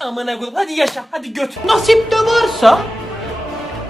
Amına koyayım hadi yaşa hadi göt. Nasip de varsa.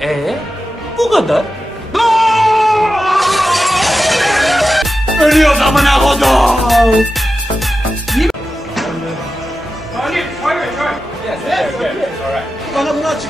Ee bu kadar. Ölüyoruz amına kodum.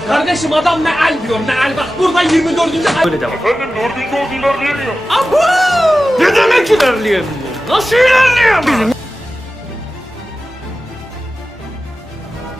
Kardeşim adam meal diyor meal bak burada 24. ay- Böyle devam. Efendim dördüncü oldu ilerleyemiyor. Abu! Ne demek ilerleyemiyor? Nasıl ilerleyemiyor?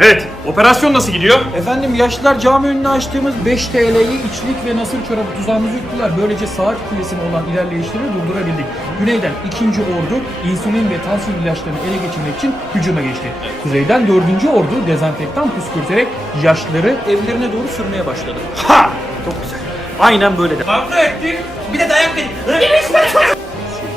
Evet, operasyon nasıl gidiyor? Efendim yaşlılar cami önüne açtığımız 5 TL'yi içlik ve nasır çorabı tuzağımızı yuttular. Böylece saat kulesine olan ilerleyişleri durdurabildik. Güneyden 2. ordu insülin ve tansiyon ilaçlarını ele geçirmek için hücuma geçti. Kuzeyden 4. ordu dezenfektan püskürterek yaşlıları evlerine doğru sürmeye başladı. Ha! Çok güzel. Aynen böyle de. Kavga ettik. Bir de dayak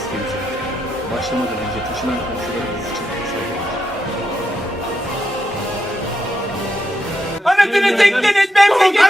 isteğimiz Başlamadan önce taşınan komşularımız Anasını tekleniz memleketi.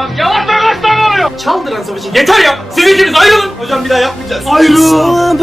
Allah'ım yavaş yavaş oluyor. Çaldıran savaşı. Yeter ya. Siz ikiniz ayrılın. Hocam bir daha yapmayacağız. Ayrılın.